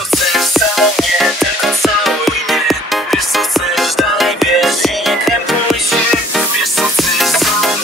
co chcesz, mnie, tylko całuj mnie Wiesz chcesz, dalej bierz i nie krępuj Wiesz chcesz,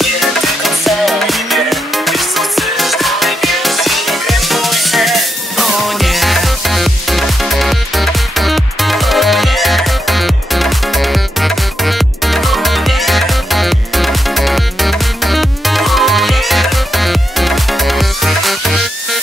mnie, tylko całuj mnie Wiesz chcesz, dalej bierz i nie się. O nie. O nie. O nie.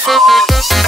Gorące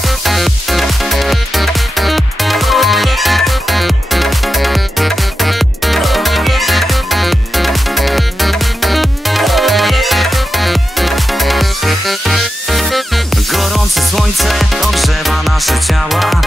słońce ogrzewa nasze ciała.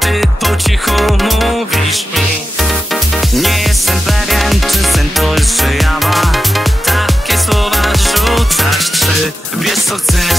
Ty po cichu mówisz mi Nie jestem pewien, czy sen to jeszcze jawa Takie słowa rzucasz trzy Wiesz co chcesz,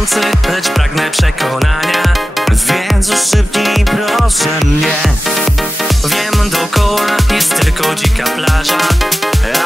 Kuszący, lecz pragnę przekonania. Więc uszybnij proszę mnie. Wiem dookoła jest tylko dzika plaża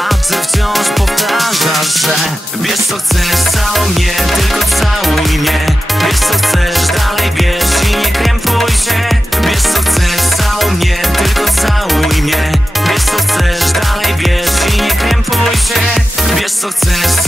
A ty wciąż powtarzasz, że Wiesz co chcesz, całuj mnie, tylko całuj mnie. Wiesz co chcesz, dalej bierz i nie krępuj się. Wiesz co chcesz, całuj mnie, tylko całuj mnie. Wiesz co chcesz, dalej bierz i nie krępuj się. Wiesz co chcesz,